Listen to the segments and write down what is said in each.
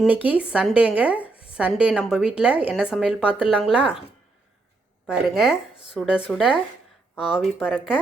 இன்றைக்கி சண்டேங்க. சண்டே நம்ம வீட்டில் என்ன சமையல் பார்த்துடலாங்களா பாருங்கள் சுட சுட ஆவி பறக்க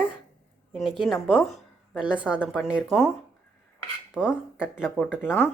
இன்றைக்கி நம்ம வெள்ளை சாதம் பண்ணியிருக்கோம் இப்போது தட்டில் போட்டுக்கலாம்.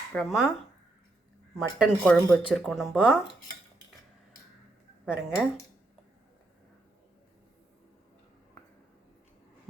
அப்புறமா மட்டன் குழம்பு வச்சுருக்கோம் நம்ம. பாருங்க.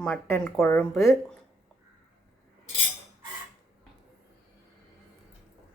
மட்டன் குழம்பு.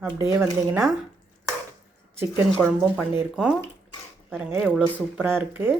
அப்படியே வந்தீங்கன்னா சிக்கன் குழம்பும் பண்ணியிருக்கோம். பாருங்கள் எவ்வளோ சூப்பராக இருக்குது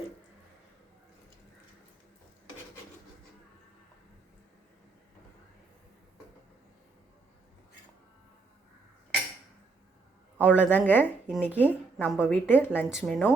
அவ்வளோதாங்க. இன்றைக்கி நம்ம வீட்டு லஞ்ச் மெனு.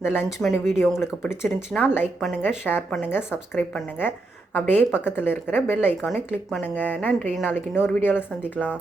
இந்த லஞ்ச் மெனு வீடியோ உங்களுக்கு பிடிச்சிருந்துச்சின்னா லைக் பண்ணுங்கள் ஷேர் பண்ணுங்கள் சப்ஸ்கிரைப் பண்ணுங்கள் அப்படியே பக்கத்தில் இருக்கிற பெல் ஐக்கானை கிளிக் பண்ணுங்கள் நன்றி. நாளைக்கு இன்னொரு வீடியோவில் சந்திக்கலாம்.